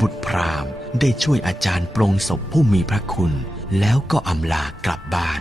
บุตรพราหมณ์ได้ช่วยอาจารย์ปรงศพผู้มีพระคุณ แล้วก็อำลากลับบ้าน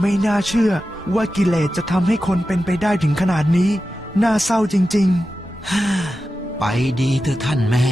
ไม่น่าเชื่อว่ากิเลสจะทำให้คนเป็นไปได้ถึงขนาดนี้ น่าเศร้าจริงไปดีเถอะท่านแม่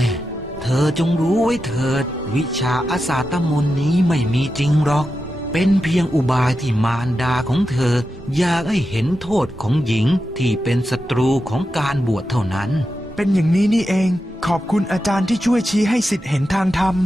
เธอจงรู้ไว้เถิด วิชาอาสาตมนต์นี้ไม่มีจริงหรอก เป็นเพียงอุบายที่มารดาของเธอ อยากให้เห็นโทษของหญิงที่เป็นศัตรูของการบวชเท่านั้นๆเป็นอย่างนี้นี่เอง ขอบคุณอาจารย์ที่ช่วยชี้ให้สิทธิ์เห็นทางธรรม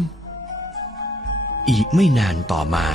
อีกไม่นานต่อมา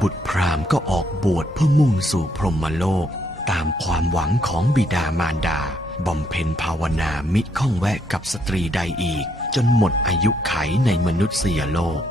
บุตรพราหมณ์ก็ออกบวชเพื่อมุ่งสู่พรหมโลก ตามความหวังของบิดามารดาบำเพ็ญภาวนามิข้องแวะกับสตรีใดอีก จนหมดอายุไขในมนุษยโลก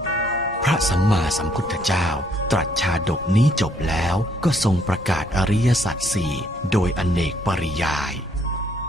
พระสัมมาสัมพุทธเจ้า ตรัสชาดกนี้จบแล้วก็ทรงประกาศอริยสัจสี่โดยอเนกปริยาย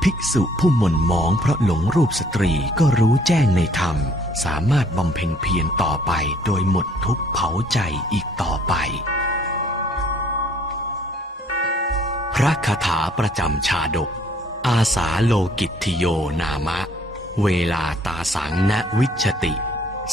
ภิกษุผู้หม่นหมองเพราะหลงรูปสตรีก็รู้แจ้งในธรรม สามารถบำเพ็ญเพียรต่อไปโดยหมดทุกเผาใจอีกต่อไป พระคาถาประจำชาดก อาสาโลกิตทิโยนามะ เวลาตาสังนวิชติ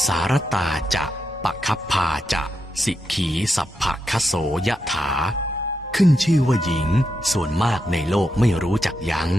สารตาจะปะคัพพาจะ สิกขีสัพพะคโสยะถา ขึ้นชื่อว่าหญิงส่วนมากในโลกไม่รู้จักยัง้ง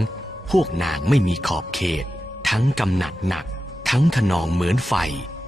พวกนางไม่มีขอบเขต ทั้งกำหนัดหนัก ทั้งขนองเหมือนไฟ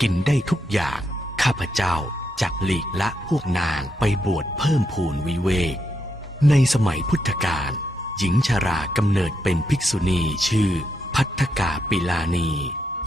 กินได้ทุกอย่าง ข้าพเจ้าจักหลีกละพวกนางไปบวชเพิ่มพูนวิเวก ในสมัยพุทธกาลหญิงชรากำเนิดเป็นภิกษุณีชื่อ พัทธกาปิลานี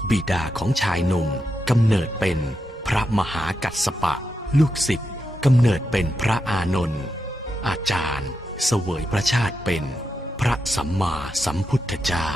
บิดาของชายหนุ่มกำเนิดเป็นพระมหากัสสปะ ลูกศิษย์กำเนิดเป็นพระอานนท์อาจารย์เสวยพระชาติเป็น พระสัมมาสัมพุทธเจ้า